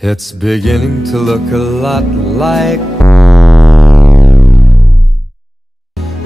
It's beginning to look a lot like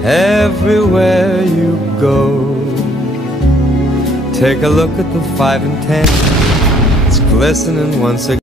everywhere you go. Take a look at the five and ten. It's glistening once again.